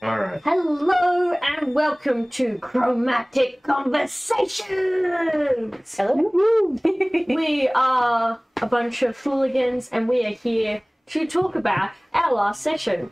All right. Hello and welcome to Chromatic Conversations. Hello? we are a bunch of hooligans and we are here to talk about our last session,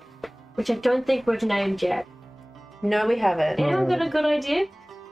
which I don't think we've named yet. no, we haven't. Anyone got a good idea?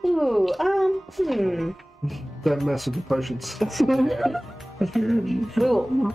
Ooh, um, hmm. Don't mess with the potions. Ooh.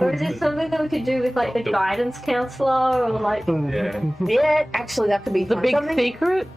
Or is it something that we could do with like the guidance counselor or like Yeah. Yeah, actually, that could be The fun. big Something- secret?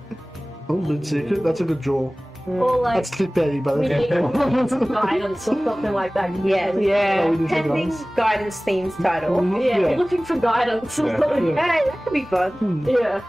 Oh, good secret. That's a good draw. or like That's clickbaity, but we that's need guidance or something like that. Yeah. Yeah. Pending guidance themes title. Yeah, Yeah. looking for guidance or Yeah. something. Yeah. Hey, that could be fun. Yeah.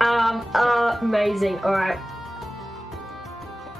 Um, amazing. Alright.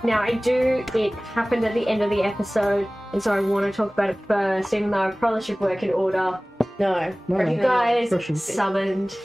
Now, I do, it happened at the end of the episode, and so I want to talk about it first, even though I probably should work in order. No. No. You guys summoned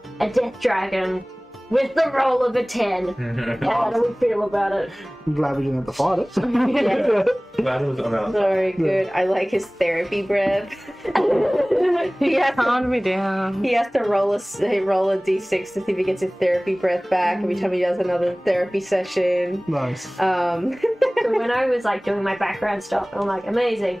a death dragon with the roll of a 10. How do we feel about it? I'm glad we didn't have to fight it. Yeah. that was amount. Very good. I like his therapy breath. he has to Calm me down. he has to roll a s- roll a d6 to see if he gets his therapy breath back every time he does another therapy session. nice. Um, So when I was like doing my background stuff, I'm like, amazing.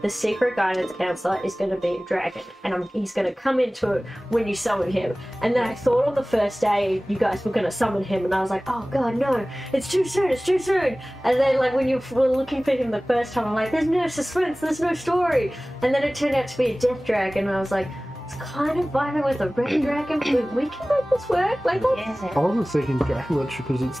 The secret guidance counselor is going to be a dragon, and I'm, he's going to come into it when you summon him. And then I thought on the first day you guys were going to summon him, and I was like, oh god, no, it's too soon, it's too soon. And then like when you were looking for him the first time, I'm like, there's no suspense, there's no story. And then it turned out to be a death dragon, and I was like. It's kind of vibing with a red dragon, but we can make this work. Like, that's I wasn't thinking Dracolich because it's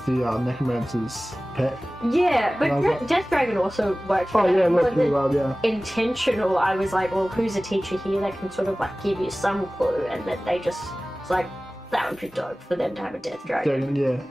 the uh, Necromancer's pet. yeah, but And I was Dra- like- Death Dragon also works. for Oh, yeah, look, But the- well, yeah. intentional, I was like, well, who's a teacher here that can sort of like give you some clue? And then they just, it's like, that would be dope for them to have a death dragon. Dragon, yeah.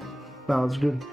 No, it's good.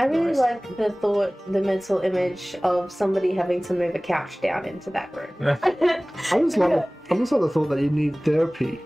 I really Nice. like the thought, the mental image of somebody having to move a couch down into that room. I just love it. I just like the thought that you need therapy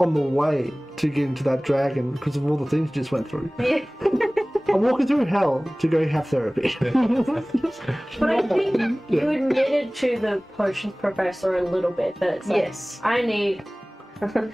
on the way to get into that dragon because of all the things you just went through. Yeah. I'm walking through hell to go have therapy. But I think you admitted to the potions professor a little bit that it's like, Yes. I need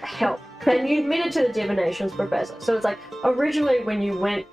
help. And you admitted to the divinations professor. So it's like, originally when you went,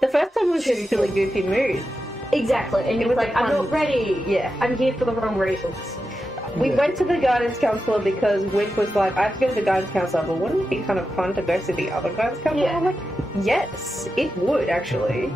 The first time was just really goofy mood. exactly, and It you was were like, I'm fun- not ready. Yeah. I'm here for the wrong reasons. We Yeah. went to the guidance counselor because Wick was like, I have to go to the guidance counselor, but wouldn't it be kind of fun to go see the other guidance counselor? Yeah. I'm like, yes, it would actually.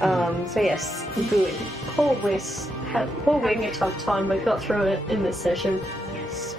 Um, so yes, good. Poor Wes had Poor having a tough time, but got through it in this session.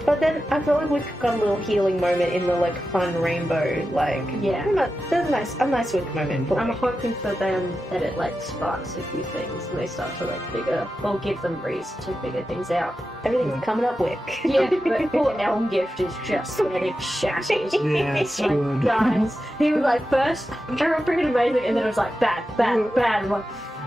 Yes. But then I feel like we've got a little healing moment in the like fun rainbow, like Yeah. I'm not- There's a nice, a nice Wick moment. For I'm me. hoping for them that it like sparks a few things and they start to like figure or give them reason to figure things out. Everything's Yeah. coming up, Wick. Yeah, but poor Elm Gift is just getting shattered. yeah, it's Like, good. guys, he was like first, very freaking amazing, and then it was like bad, bad, bad. I'm like,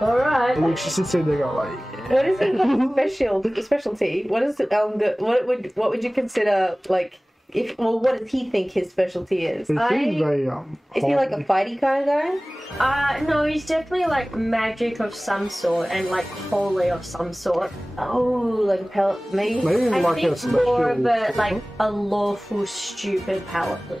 all right. And we just sit there go like, What is his special specialty? What is it, um the, what would what would you consider like if well what does he think his specialty is? It I- very um. Is he like a hard- fighty kind of guy? Uh, no, he's definitely like magic of some sort and like holy of some sort. Oh, like pel- maybe. Maybe I like a think more of a celestial- like a lawful stupid paladin.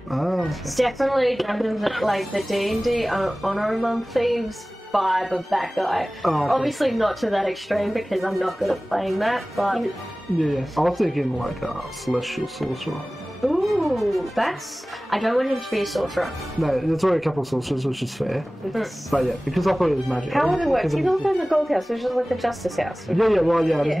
Ah, okay. It's definitely Dungeons and- like the D and D Honor Among Thieves vibe of that guy. Oh, okay. Obviously not to that extreme because I'm not good at playing that, but Yeah, yeah. I was thinking like a celestial sorcerer. ooh, that's I don't want him to be a sorcerer. No, there's already a couple of sorcerers, which is fair. Mm-hmm. But yeah, because I thought it was magic. How would it work? Because He's of- also in the gold house, which is like the justice house. Yeah, yeah, well, yeah, I Yeah. just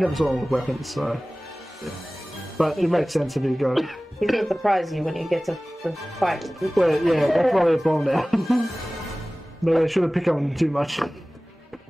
never saw with weapons, so. yeah. But it makes sense if you go. He's gonna surprise you when you get to the fight. Well, yeah, that's why they're bomb now. Maybe I shouldn't pick on them too much.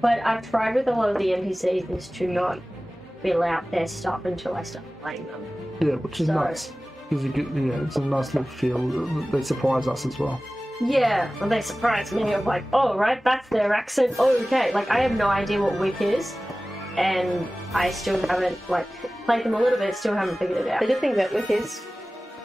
But I've tried with a lot of the NPCs is to not fill out their stuff until I start playing them. Yeah, which is So- nice. Because you get, yeah, it's a nice little feel. They surprise us as well. Yeah, well, they surprised me of like, oh right, that's their accent. Oh, okay, like I have no idea what Wick is, and I still haven't like played them a little bit, still haven't figured it out. The good thing about Wick is,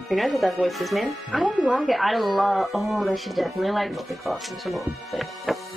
you know what that voice is, man. I don't like it. I love. Oh, they should definitely like multi class into more. But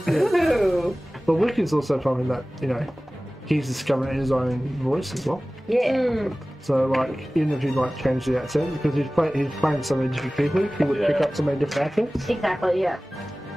Ooh. But Wick is also something that, you know, he's discovering his own voice as well. Yeah. Mm, So like, even if you like change the accent, because he's playing he's playing so many different people, he would pick up so many different accents. Exactly, yeah.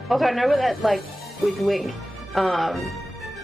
Also, I know that like with Wick, um,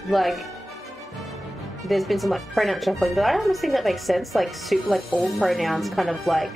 like there's been some like pronoun shuffling, but I almost think that makes sense. Like, suit like all pronouns, kind of like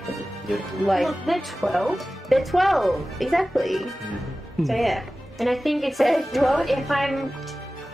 like Look, they're 12. they're twelve exactly. Mm-hmm. So yeah, And I think it's Yeah, well, if I'm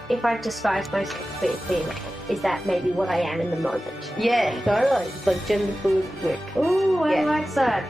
if I despise myself for being female, is that maybe what I am in the moment? yeah, totally. It's like gender fluid Wick. Ooh, I Yeah. like that.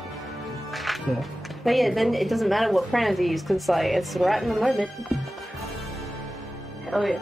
But yeah, then it doesn't matter what pronouns you use because like it's right in the moment. Oh yeah.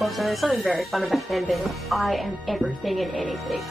Also, there's something very fun about them being like, I am everything and anything.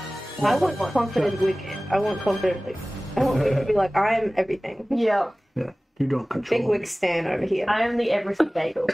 I want confident Wick. I want confident Wick. I want Wick to be like I am everything. Yeah, Yeah, you don't control. Big Wick stan over here. I am the everything bagel.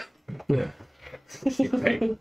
Yeah,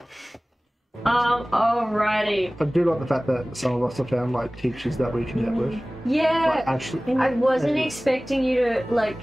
Um, alrighty. I do like the fact that some of us have found like teachers that we can get with. Like Yeah, actually, I wasn't Yeah. expecting you to like.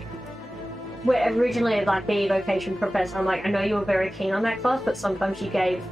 Where originally like the evocation professor, I'm like, I know you were very keen on that class, but sometimes you gave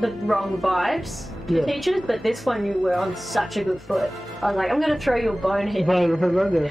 the wrong vibes to Yeah. teachers. But this one, you were on such a good foot. I was like, I'm gonna throw you a bone here. Right.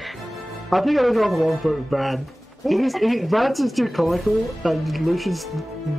I think I was on the one foot with Brad. He's, he, Brad's is too comical, and Lucian's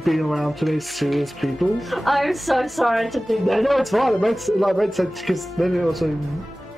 been around too many serious people. I'm so sorry to do No, that. no, it's fine. It makes like makes sense because then it also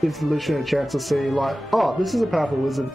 gives Lucian a chance to see like, oh, this is a powerful wizard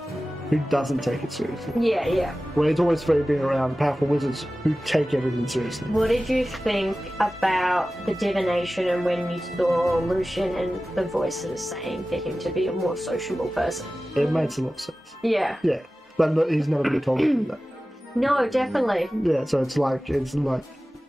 who doesn't take it seriously. Yeah, yeah. Where it's always free being around powerful wizards who take everything seriously. What did you think about the divination and when you saw Lucian and the voices saying for him to be a more sociable person? It makes a lot of sense. Yeah. Yeah, but he's never been told to do that. No, definitely. Yeah, so it's like it's like.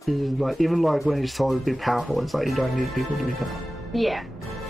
It's like even like when he's told to be powerful, it's like you don't need people to be powerful. Yeah.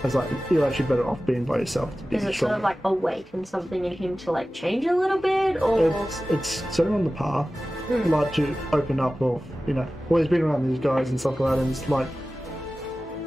It's like you're actually better off being by yourself to be Is it sort of like awaken something in him to like change a little bit, or it's it's set him on the path, Mm. like to open up or you know, well he's been around these guys and stuff like that, and it's like,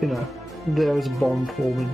you know, there is a bond forming.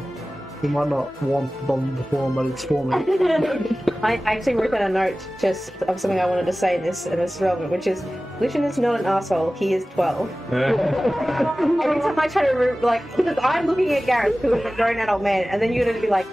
He might not want the bond to form, but it's forming. I actually wrote down a note just of something I wanted to say in this, and this is relevant, which is Lucian is not an asshole. He is 12. Every time I try to, re- like, because I'm looking at Gareth, who is a grown adult man, and then you're going to be like,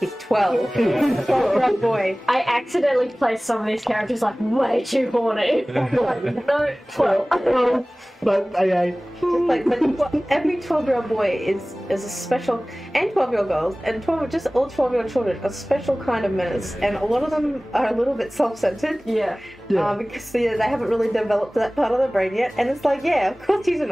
he's 12. 12 year old boy. I accidentally placed some of these characters like way too horny. like, no, well, but AA, Just like, but tw- every 12 year old boy is, is a special, and 12 year old girls, and 12, just all 12 year old children, a special kind of menace. And a lot of them are a little bit self centered. yeah. yeah, Um, because they, they haven't really developed that part of their brain yet, and it's like, yeah, of course he's an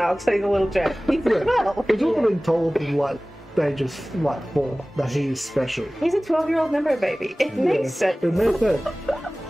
ox, so he's a little jerk. He's Yeah. well. he's also been told from like they just like four that he's special. He's a twelve-year-old member baby. It makes sense. It makes sense.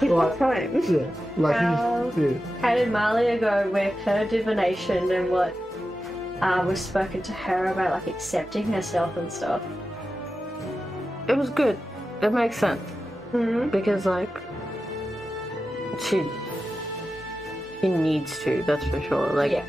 He's Right. got time. Yeah, like Well- he's yeah. How did Malia go with her divination and what uh, was spoken to her about like accepting herself and stuff? It was good. It makes sense Mm-hmm. because like she she needs to. That's for sure. Like yeah.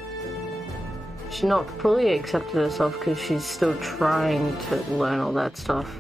She's not fully accepted herself because she's still trying to learn all that stuff.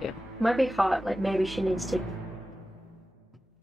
Yeah. Might be hard. Like maybe she needs to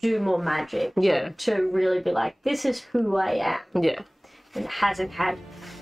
do more magic. Yeah. To really be like, this is who I am, Yeah. and hasn't had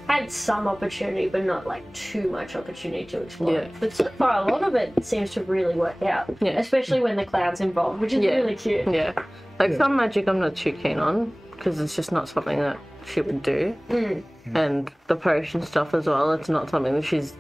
had some opportunity, but not like too much opportunity to explore. Yeah. But so far, a lot of it seems to really work out. Yeah. Especially when the cloud's involved, which is Yeah. really cute. Yeah. Like Yeah. some magic I'm not too keen on because it's just not something that she would do. Mm. And the potion stuff as well, it's not something that she's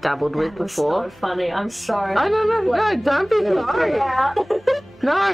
dabbled with That was before. so funny. I'm sorry. I don't know. No, don't be sorry. No,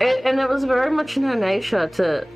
it, and it was very much in her nature to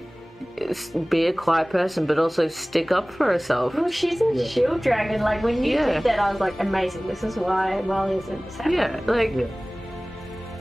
be a quiet person, but also stick up for herself. Well, she's a Yeah. shield dragon. Like when you Yeah. did that, I was like, amazing. This is why Molly's in this house. Yeah, like Yeah.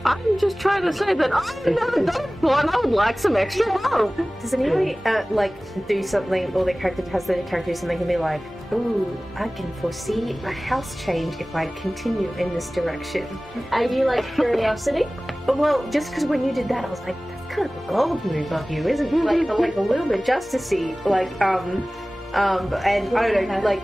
I'm just trying to say that I've never done it before, and I would like some extra help. Does anybody uh, like do something, or the character has the character do something and be like, "Ooh, I can foresee a house change if I continue in this direction." Are you like curiosity? But well, just because when you did that, I was like, "That's kind of a gold move of you, isn't it?" Like, like a little bit justicey, like um. Um, and I don't know, like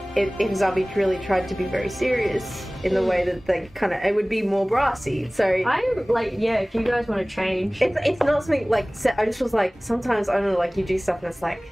if, if Zabi really tried to be very serious in the way that they kind of, it would be more brassy. So I'm like, yeah. If you guys want to change, it's it's not something like so I just was like sometimes I don't know like you do stuff and it's like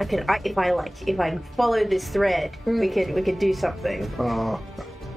I could I, if I like if I follow this thread we Mm. could we could do something. Uh,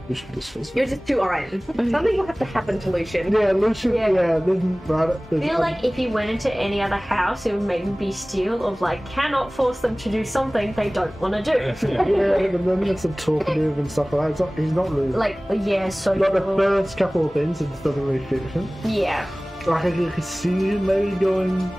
Lucian just feels. You're just too iron. Something will have to happen to Lucian. Yeah, Lucian. Yeah. Yeah, there's right. I feel like if he went into any other house, it would maybe be steel of like cannot force them to do something they don't want to do. Yeah, but then it's a talkative and stuff like that. It's not, he's not really. like yeah, so like the first couple of things, it just doesn't really fit him. yeah. Like I could see him maybe going.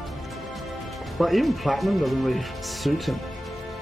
Like even platinum doesn't really suit him.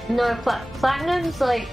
No, pla- platinum's like,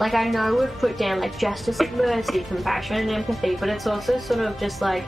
like I know we've put down like justice and mercy, compassion and empathy, but it's also sort of just like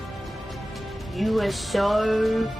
you are so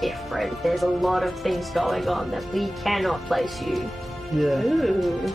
different. There's a lot of things going on that we cannot place you. Yeah. Ooh.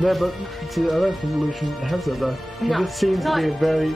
No, but see, I don't think Lucian has it though. He No, just seems to be a very.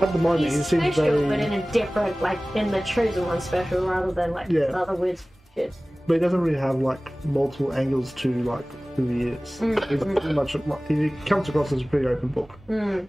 At the moment, he He's seems special, very. but in a different, like in the chosen one special, rather than like Yeah. other weird shit. but he doesn't really have like multiple angles to like who he is. Mm, He's pretty much he comes across as a pretty open book. Mm.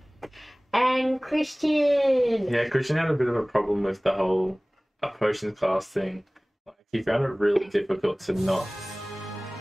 And Christian. Yeah, Christian had a bit of a problem with the whole uh, potions class thing. Like, he found it really difficult to not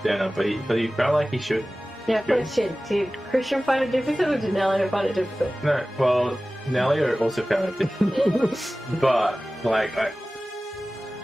stand up, but he but he felt like he should. Now, question: Did Christian find it difficult, or did Nelly find it difficult? No, well, Nelly also found it difficult, but like I,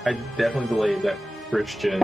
I definitely believe that Christian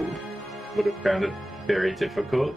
would have found it very difficult.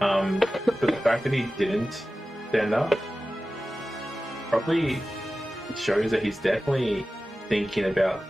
Um, but the fact that he didn't stand up probably shows that he's definitely thinking about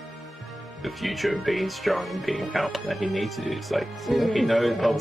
the future of being strong and being powerful that he needs to do. It's like he knows. Oh,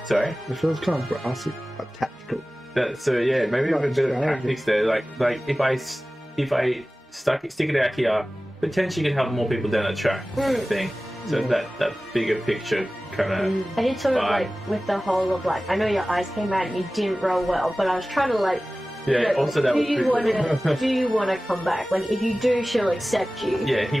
sorry. It feels kind of brassy, like tactical. That, so yeah, maybe Like a bit of strategy. tactics there. Like like if I s- if I stuck stick it out here, potentially could help more people down the track Mm. thing. So that that bigger picture kind of I did sort of Bye. like with the whole of like I know your eyes came out and you didn't roll well, but I was trying to like yeah. look, Also that do was you want to do you want to come back? Like if you do, she'll accept you. yeah, he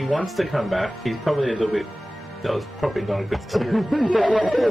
wants to come back. He's probably a little bit. That was probably not a good story,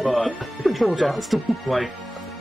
but Traumatized. like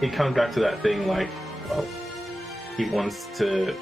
he comes back to that thing like well he wants to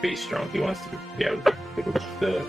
be strong he wants to be able to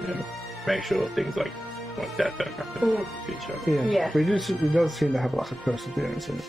you know, make sure things like like that don't happen in the future Yeah. Yeah. But he does, he does seem to have like a perseverance in it.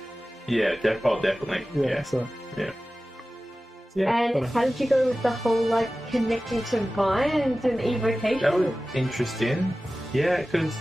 yeah def- oh definitely Yeah. yeah So yeah, And how did you go with the whole like connecting to vines and evocation? that was interesting yeah because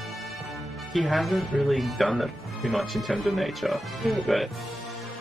he hasn't really done that too much in terms of nature Mm. but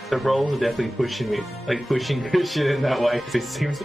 the roles are definitely pushing me like pushing Christian in that way because it seems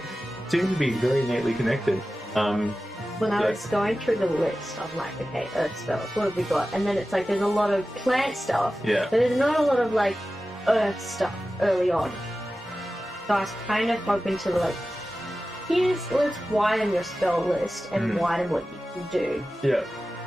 seems to be very neatly connected um when I Yeah. was going through the list, I'm like, okay, earth spells, what have we got? And then it's like there's a lot of plant stuff, yeah but there's not a lot of like earth stuff early on. So I was kind of hoping to like, here's let's widen your spell list and Mm. widen what you can do. yeah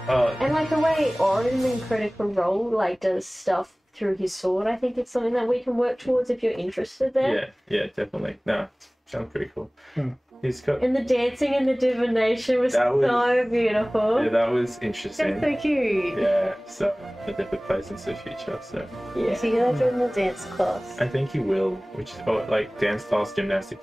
uh And like the way Orym in Critical Role like does stuff through his sword, I think it's something that we can work towards if you're interested there. Yeah, yeah, definitely. No, sounds pretty cool. Hmm. He's got And the dancing and the divination was, That was- so beautiful. yeah, that was That's interesting. so cute. Yeah, so it definitely plays into the future. So Yeah. So you're gonna join the dance class. I think he will, which is oh, like dance class, gymnastic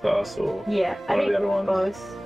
class, or Yeah, I One of think the other ones. both.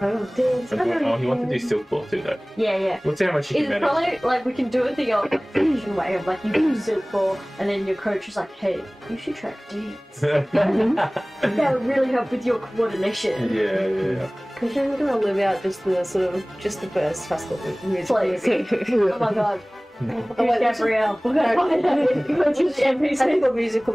Oh, dance. oh, he wants to do silk ball too, though. Yeah, yeah. We'll see how much he It's can manage. probably like we can do it the old fashioned way of like you do silk ball and then your coach is like, hey, you should try dance. that would really help with your coordination. yeah, yeah. Christian, we're gonna live out just the sort of just the first High School music Please. Oh my god. Oh, wait, Gabrielle. We're gonna find out. We're just High NPC. School musical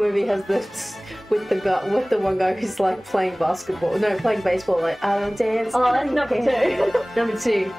movie has this with the guy with the one guy who's like playing basketball, no, playing baseball. Like I don't dance. Oh, that's number two. Number two.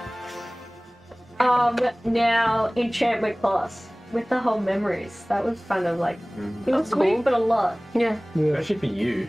Um, now enchantment class with the whole memories. That was kind of like it was cool. sweet, but a lot. Yeah. yeah, Especially for you,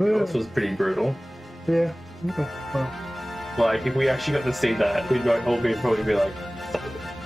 yeah, this was pretty brutal. yeah. Okay. Well, Like if we actually got to see that, we'd go- all be probably be like,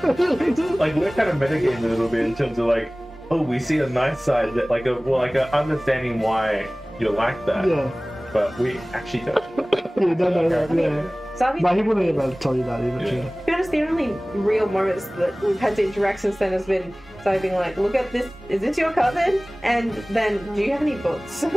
like we're kind of metagaming a little bit in terms of like, oh, we see a nice side that like a well, like a understanding why you're like that, yeah, but we actually don't. yeah, no, no, no, yeah. So I mean, But he wouldn't be able to tell you that either. Yeah. too. to be honest, the only real moments that we've had to interact since then has been so being like, look at this, is this your cousin? And then, do you have any books? so,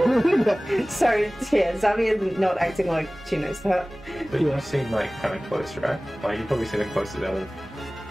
yeah, Zavia's not acting like she knows that. But Yeah. you seem like kind of close, right? Like you've probably seen it closer out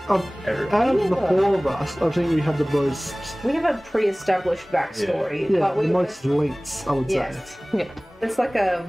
of Of, out of the four of us, I think we have the most, We have a pre-established backstory, yeah, but we the most links, I would say. yes, Yeah. it's like a,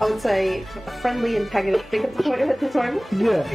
I would say, a friendly antagonistic at the point at the time. Yeah,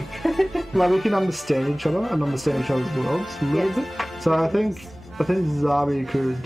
like we can understand each other and understand each other's worlds a little Yes. bit. So I think I think Zabi could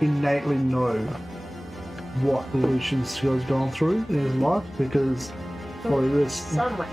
innately know what Lucian's has gone through in his life because well, there's Somewhere.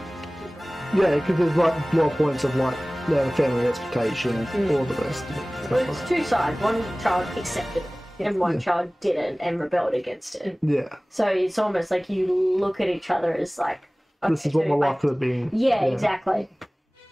Yeah, because there's like more points of like the family expectation, all the rest. Of it. Well, it's two sides. One child accepted it, and one Yeah. child didn't and rebelled against it. Yeah, So it's almost like you look at each other as like, this is what my life could have been. Yeah, exactly.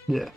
Yeah,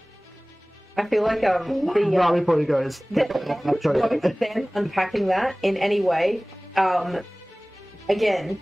I feel like um, the, uh, Zabi probably goes. I chose both of them unpacking that in any way, um, again,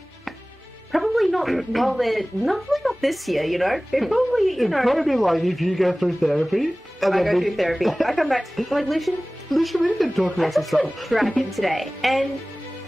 probably not while they're not probably not this year, you know. It probably you It'd know. probably be like if you go through therapy and I then go we, through therapy. I come back I'm like Lucian. Lucian, we can talk I about some talked to stuff. dragon today, and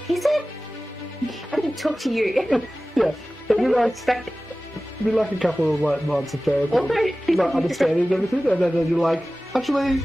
he said I can talk to you. Yeah, it'd be I like expect be like a couple of like months of therapy, although like understanding everything, and then, then you're like, actually,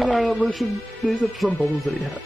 you know, Lucian, these are some problems that you have.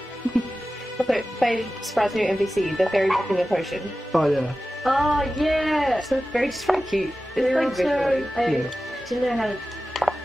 although Faye surprised new NPC, the fairy making a potion. Oh yeah, Oh yeah. So very just very cute. It's They're like visually. also I Yeah. didn't know how to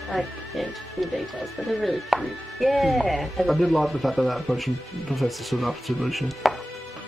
like get into full details, but they're really cute. Yeah, hmm. I did like the fact that that potion professor stood up to Lucian.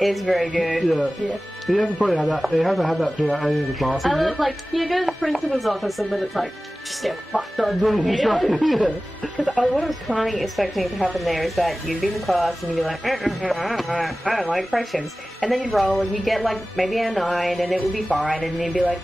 it's very good. Yeah, Yeah. he hasn't probably had that. He hasn't had that throughout any of the classes. I yet. love like you go to the principal's office and then it's like just get fucked yeah. Because uh, what I was kind of expecting to happen there is that you'd be in class and you'd be like, "Uh, uh, uh, uh, I don't like fractions. And then you'd roll and you'd get like maybe a nine and it would be fine. And you'd be like,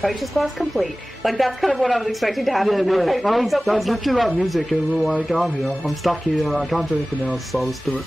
coach's class complete. Like that's kind of what I was expecting to happen. Yeah, yeah. Like, I was, I was literally like music, and we were like, I'm here, I'm stuck here, I can't do anything else, so I'll just do it.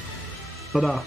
But no,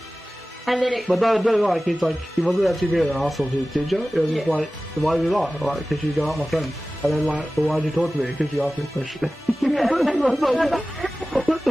And then it but no, no, like he's like he wasn't actually being an asshole to the teacher. It was just like, why did you lie? Like, because you got out my friend. And then like, well, why did you talk to me? Because you asked me a question.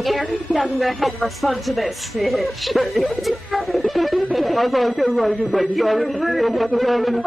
Eric doesn't know how to respond to this. I was like, it was like, it was like, it was like, it was like, it was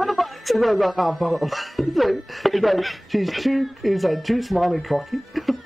like, it was like, ah, fuck off. It's like, it's like, she's too, it's like too smart and cocky.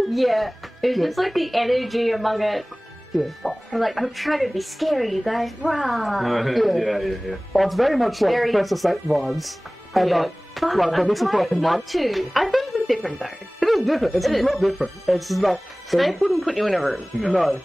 yeah. It's Yeah. just like the energy among it. Yeah. I'm like, I'm trying to be scary, you guys. Rah. yeah, yeah, yeah. Well, it's very much like Very- Professor Snape vibes. And Yeah. like, But Right, but I'm this is trying like a not month. to. I thought it was different though. it is different. It's It is. not different. It's just like, Snape wouldn't put you in a room. no.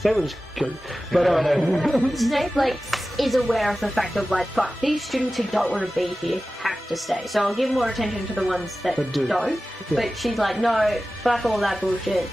Snape was good. But, uh, Snape like is aware of the fact of like, fuck, these students who don't want to be here have to stay. So I'll give more attention to the ones that That do. not Yeah. But she's like, no, fuck all that bullshit.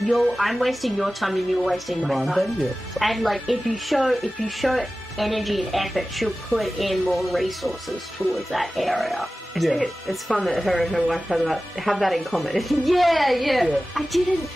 You're, I'm wasting your time and you're wasting my mine time. yeah. And like, if you show, if you show energy and effort, she'll put in more resources towards that area. I Yeah. think it- it's fun that her and her wife have that have that in common. Yeah, yeah. Yeah. I didn't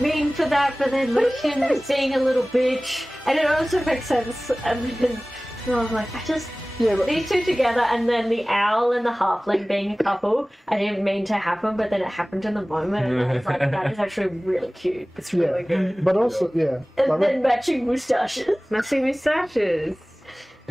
mean for that, but then Lucian was being a little bitch, and it also makes sense. And then I was like, I just Yeah, but these two together, and then the owl and the halfling being a couple. I didn't mean to happen, but then it happened in the moment, and I was like, that is actually really cute. It's really yeah. good. But also, yeah. And Like, then matching moustaches. Matching moustaches.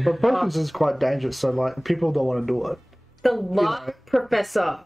but potions is quite dangerous, so like people don't want to do it. The love professor.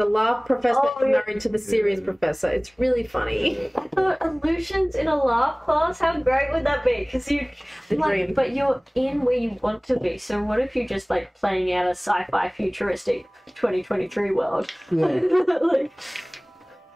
The love professor Oh, is married to the serious mm. professor. It's really funny. I thought illusions in a laugh class. How great would that be? Because you, like, dream. but you're in where you want to be. So what if you're just like playing out a sci-fi futuristic 2023 world? Yeah. like,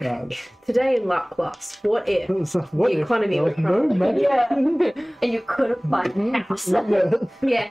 yeah. Today in lab class, what if? So what The if economy would was no magic? yeah, and you couldn't buy a mm-hmm. house. Yeah.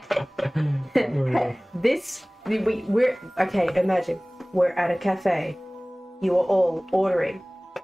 Yeah. Oh, this we we're okay. Imagine we're at a cafe. You are all ordering.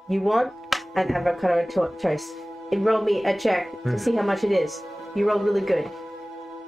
You want an avocado to- toast. It rolled me a check to hmm. see how much it is. You rolled really good.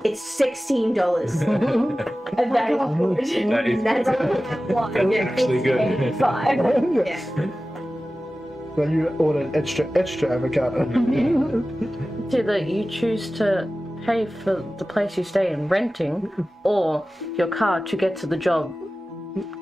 It's sixteen dollars. and that is oh good. That is That's That's actually good. 85. yeah. Then you ordered extra, extra avocado. It's either you choose to pay for the place you stay in renting or your car to get to the job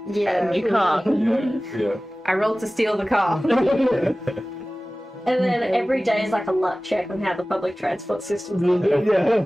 Yeah. and you can't. yeah, yeah. I rolled to steal the car. And then every day is like a luck check on how the public transport system's yeah.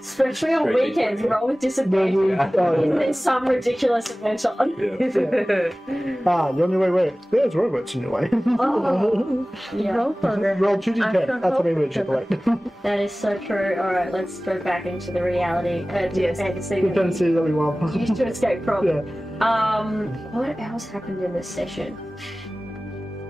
Especially on Crazy. weekends, roll with disadvantage. Oh, yeah. There's some ridiculous event on. Yeah. Ah, you're on your way. Wait, there's robots in your way. Oh, yeah, Roll 2d10. That's what I mean with shall like. that is so true. Alright, let's go back into the reality. Uh, to Yes. the fantasy The that we fantasy that we want. used to escape from. Yeah. Um, what else happened in this session?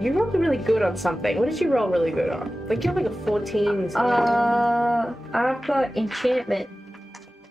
You rolled really good on something. What did you roll really good on? Like you have like a 14 Uh, I've got enchantment.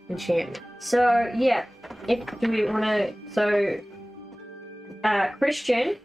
enchantment. So yeah, if do we want to? So, uh, Christian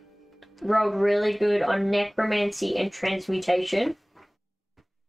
rolled really good on necromancy and transmutation.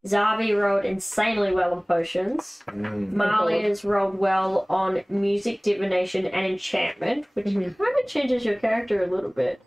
Zabi rolled insanely well on potions. Mm. Malia's rolled well on music, divination, and enchantment, which Mhm. kind of changes your character a little bit.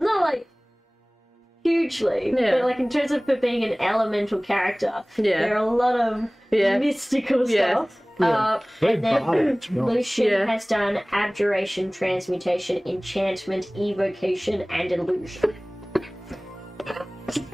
Not like hugely, Yeah. but like in terms of it being an elemental character, there are a lot of Yeah. mystical Yeah. stuff. Yeah. Uh, and then bad, to be honest. Lucian Yeah. has done abjuration, transmutation, enchantment, evocation, and illusion.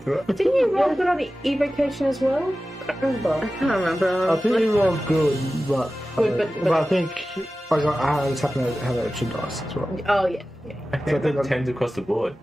Didn't you roll good on the evocation as well? I can't remember. I can't remember. I think you rolled good, but, Good, uh, but- but I think I got I just happen to have extra dice as well. Oh yeah. yeah. I So I think think that that- tens across the board.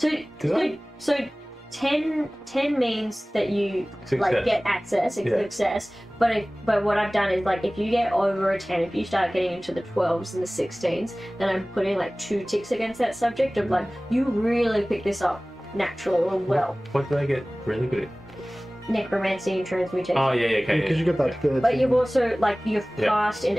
So, Did so, I? so 10, 10 means that you Success. like get access, it's Yeah. success. But if, but what I've done is like if you get over a ten, if you start getting into the twelves and the sixteens, then I'm putting like two ticks against that subject of like you really pick this up naturally or well. What did I get really good at? Necromancy and transmutation. Oh yeah, yeah, okay. Because yeah. you got that third. but you've also like you've Yeah. passed in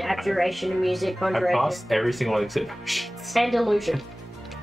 abjuration, and music, I conjuration, passed every single one except potions. and illusion.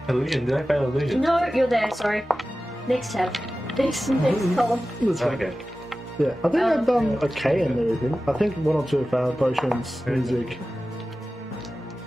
Illusion. Did I fail illusion? No, you're there. Sorry. Next tab. Next next column. That's fine. Okay. Yeah, I think Um, I've done okay in everything. I think one or two failed potions, music.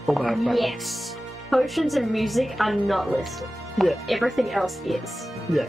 All that. failed. Yes. Potions and music are not listed. Yeah. Everything else is. Yeah.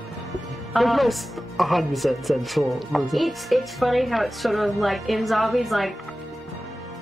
Um, There's no hundred percent sense for music. it's it's funny how it's sort of like in zombies like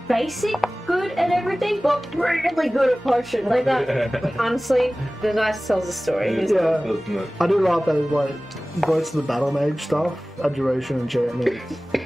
basic good at everything, but really good at potions. Like that. Honestly, the dice tells the story. Yeah. Yeah. It? I do like those like both of the battle mage stuff, abjuration, and enchantment,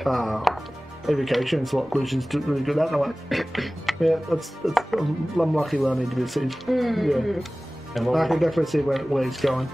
uh, evocation is what Lucian's do- really good at. And I'm like, yeah, that's, that's I'm, I'm lucky where I need to be seen. Mm. Yeah, And I can definitely see where, where he's going.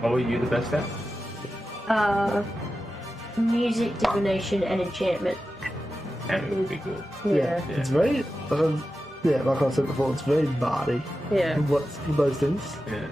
what were you the best at? Uh, music, divination, and enchantment. And it would be good. Yeah, Yeah. it's very, um, yeah, like I said before, it's very bardy. Yeah. What's those things? Yeah.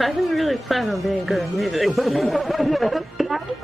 I didn't really plan on being good at music.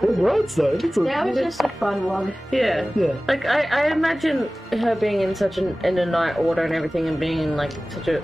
It works though. It's a, That was just a fun one. yeah. yeah, Like I, I imagine her being in such an in a night order and everything and being in like such a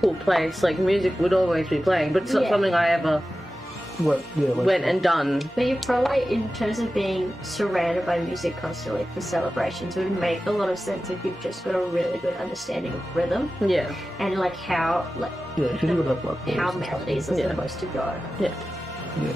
cool place. Like music would always be playing, but it's not Yeah. something I ever what, yeah, what- went and done. But you probably, in terms of being surrounded by music constantly for celebrations, would make a lot of sense if you've just got a really good understanding of rhythm Yeah. and like how like yeah, because you would have like how balls and stuff. melodies are Yeah. supposed to go. Yeah. Yeah,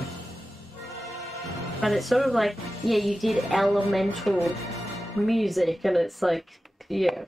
But it's sort of like, yeah, you did elemental music, and it's like, yeah.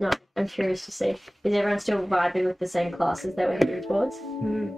No, I'm curious to see. Is everyone still vibing with the same classes that we're heading towards? Mm.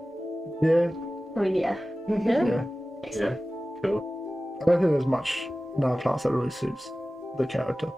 yeah, I mean, yeah. Yeah. yeah. Yeah. Cool. I don't think there's much in our class that really suits the character.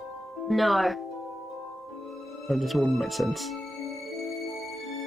No. It just wouldn't make sense.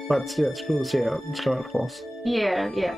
But yeah, it's cool to see how it's going across. Yeah, yeah.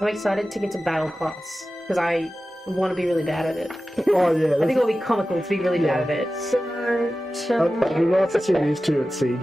I'm excited to get to battle class because I want to be really bad at it. Oh yeah, I think it'll be comical to be really Yeah. bad at it. So, I'd, to, we'd like to see these two at sea.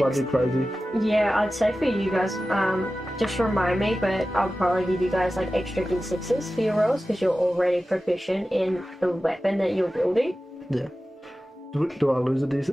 That'd be crazy. yeah, I'd say for you guys, um, just remind me, but I'll probably give you guys like extra d6s for your rolls because you're already proficient in the weapon that you're building. Yeah. Do, do I lose a d6?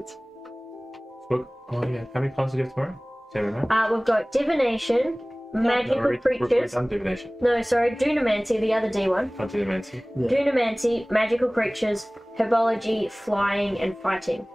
Look. Oh yeah. How many classes do you have tomorrow? Seven, right? Uh, we've got divination, magical Already- we've already creatures. done divination. No, sorry, dunamancy, the other D1. Continency. Yeah. Dunamancy, magical creatures, herbology, flying, and fighting.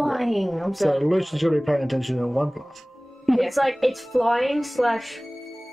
Flying. I'm So so. Lucian's going to be paying attention in one class. It's like it's flying slash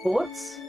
sports.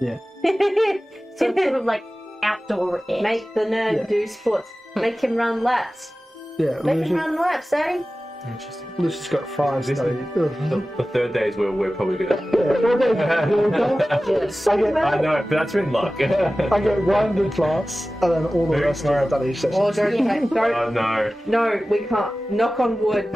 Yeah. So it's sort of like outdoor air. Make the nerd Yeah. do sports. Hmm. Make him run laps. Yeah, Make him Lucian, run laps, Daddy. Interesting. Lucius got five This study. The, the third day is where we're probably gonna. Yeah, four days Yes. I get, I know, but that's been luck. I get one good class, and then all the Very rest smart. of study sessions. Oh, don't, don't, oh no. no, we can't. Knock on wood.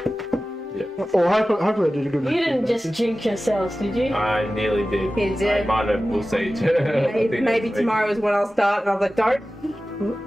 Yeah. Or hopefully, hopefully I did a good You didn't just jinx yourselves, did you? I nearly did. You did. I might have. We'll see. Maybe, maybe tomorrow is when I'll start, and I was like, don't.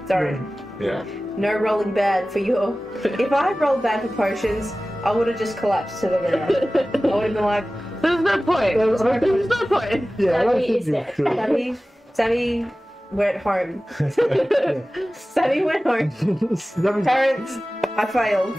Don't. Yeah. No rolling bad for your. If I had rolled bad for potions, I would have just collapsed to the ground. I would have been like, There's no point. Well, I don't There's no point. Yeah, I don't Sammy think is you dead. could. Sammy, Sammy went home. Sammy went home. Parents, I failed.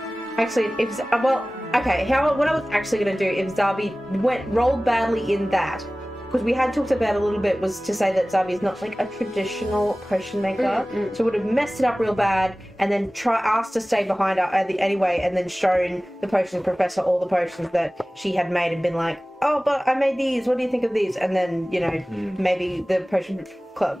Actually, if uh, well, okay. How what I was actually gonna do if Zabi went rolled badly in that, because we had talked about a little bit was to say that Zabi is not like a traditional potion maker, so would have messed it up real bad, and then try asked to stay behind her anyway, and then shown the potion professor all the potions that she had made and been like, oh, but I made these. What do you think of these? And then you know maybe the potion club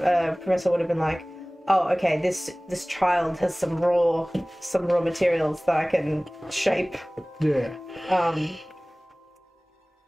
uh, professor would have been like oh okay this this child has some raw some raw materials that i can shape yeah. um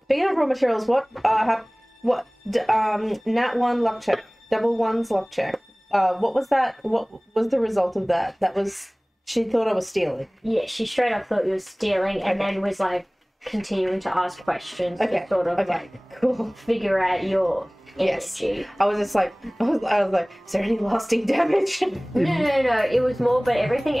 speaking of raw materials what uh have what d- um nat one luck check double ones luck check uh what was that what was the result of that that was she thought i was stealing Yeah, she straight up thought you were stealing and then was like continuing to ask questions okay to sort of okay like cool figure out your Yes. energy. i was just like I was, I was like is there any lasting damage No, no, no. no. It was more, but everything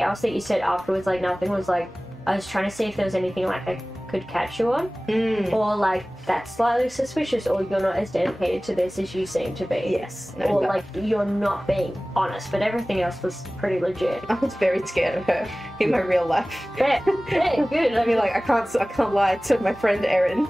else that you said afterwards, like nothing was like. I was trying to see if there was anything like I could catch you on, Mm, or like that's slightly suspicious, or you're not as dedicated to this as you seem to be. yes no, Or no. like you're not being honest, but everything else was pretty legit. i was very scared of her in my real life Yeah, yeah, good. I I mean, like I can't, I can't lie to my friend Erin.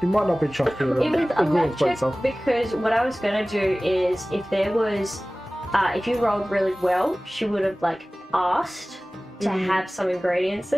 You might not be trusted with It was a a good luck explain check something. because what I was gonna do is if there was, uh, if you rolled really well, she would have like asked to Mhm. have some ingredients,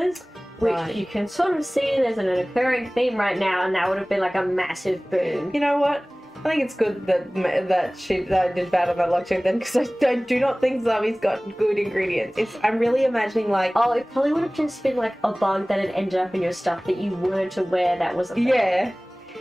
which Right. you can sort of see there's an occurring theme right now, and that would have been like a massive boom. you know what? I think it's good that that she that I did bad on that luck check then because I, I do not think Zabi's got good ingredients. It's I'm really imagining like Oh, it probably would have just been like a bug that had ended up in your stuff that you weren't aware that was a bug. yeah,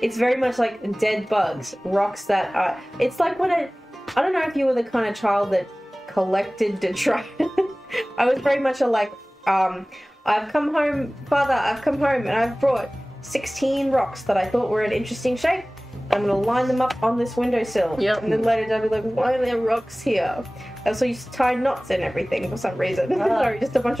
it's very much like dead bugs, rocks that are. It's like when I I don't know if you were the kind of child that collected detritus. I was very much a like um I've come home, father. I've come home and I've brought 16 rocks that I thought were an interesting shape. I'm gonna line them up on this windowsill. Yep. And then later they'll be like, why are there rocks here? And so you used to tie knots and everything for some reason. Sorry, just a bunch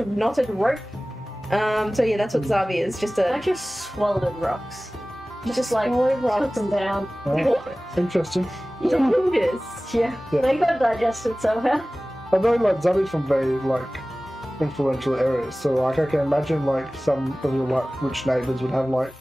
of knotted rope. Um, so yeah, that's what Zabi is. Just I a just swallowed rocks. just like, swallow Put rocks. them down. Oh, interesting. Yeah, Yes. yeah. Yeah. They got digested somehow. I know like Zabi's from very like influential areas, so like I can imagine like some of your like rich neighbours would have like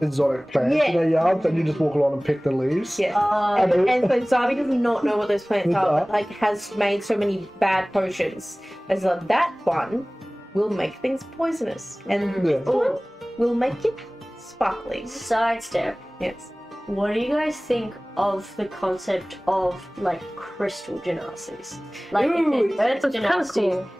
exotic plants Yeah. in their yards and you just walk along and pick the leaves. Yeah. Uh, And, and so Zabi does not know what those plants are, but like has made so many bad potions. As like that one will make things poisonous and Yeah. or will make it sparkling. sidestep. Yes. What do you guys think of the concept of like crystal genasies? Like Ooh, if there's earth that's kinda cool.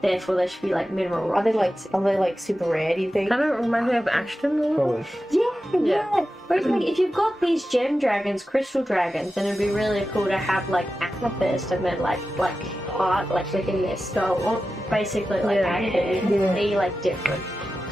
therefore there should be like mineral Are they like are they like super rare? Do you think? Kind of reminds me of Ashton a little. Probably. Yeah, Yeah. yeah. But like if you've got these gem dragons, crystal dragons, then it'd be really cool to have like amethyst and then like like heart like within their skull, or basically like Yeah. active. You can see like different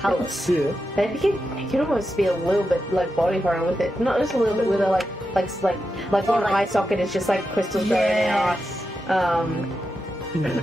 colors. Yeah. But it could, it could almost be a little bit like body horror with it. Not just a little bit with it, like like like like Or one like- eye socket is just like crystals growing out. Yes. Um,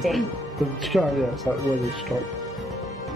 dang. But it's kind of, yeah, it's like where they stop.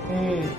Mm.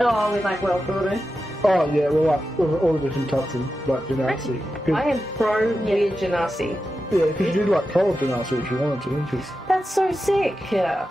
Oh, with like world building. Oh yeah, well like with all the different types of like genasi. I am pro weird genasi. Yeah, if you do like troll genasi if you wanted to, because That's so sick. Yeah.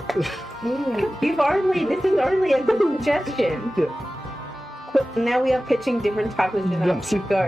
You've only this is only a good suggestion. yeah. But now we are pitching different types of genasi. Go.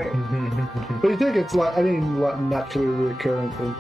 But you think it's like I mean like naturally recurring thing.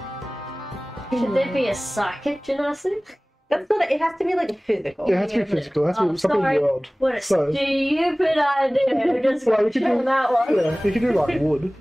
Should there be a psychic genasi? That's not. It has to be like physical. It has to be physical, it has to Oh, be something sorry. world. What a So- stupid idea! Just Well, we well, could do- that one. Yeah, you could do like wood.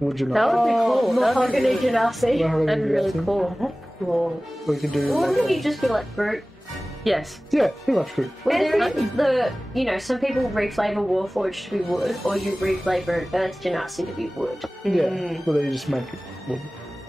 Wood genasi. That would be Oh, cool. That would be mahogany really, genasi. Mahogany that'd be really genasi. cool. Cool. We you could do Or like wouldn't a- you just be like Groot? Yes. Yeah, pretty much good. Well, there is the, you know, some people reflavor Warforged to be wood, or you reflavor Earth Genasi to be wood. Yeah, but then you just make it. Well,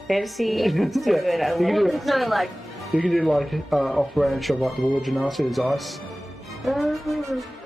Fantasy, so Yeah. good. I You love do it. No, like, You can do like uh, off branch of like the War Genasi is ice. uh,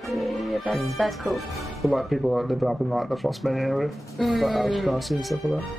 yeah, that's, that's cool. For like people that live up in like the Frostbane area, like mm. Arch Genasi and stuff like that.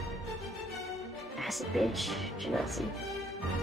Acid bitch, Genasi.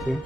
Yeah.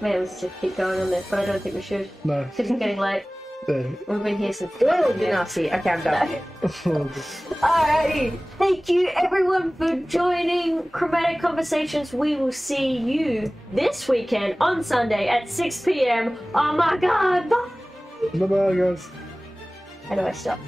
Man, we should keep going on this, but I don't think we should. No. Because it's getting late. Yeah. We've been here since. Oh, Genasi. Okay, I'm done. Alrighty, thank you everyone for joining Chromatic Conversations. We will see you this weekend on Sunday at 6 p.m. Oh my god, bye! Bye bye, guys. How do I stop?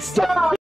Stop!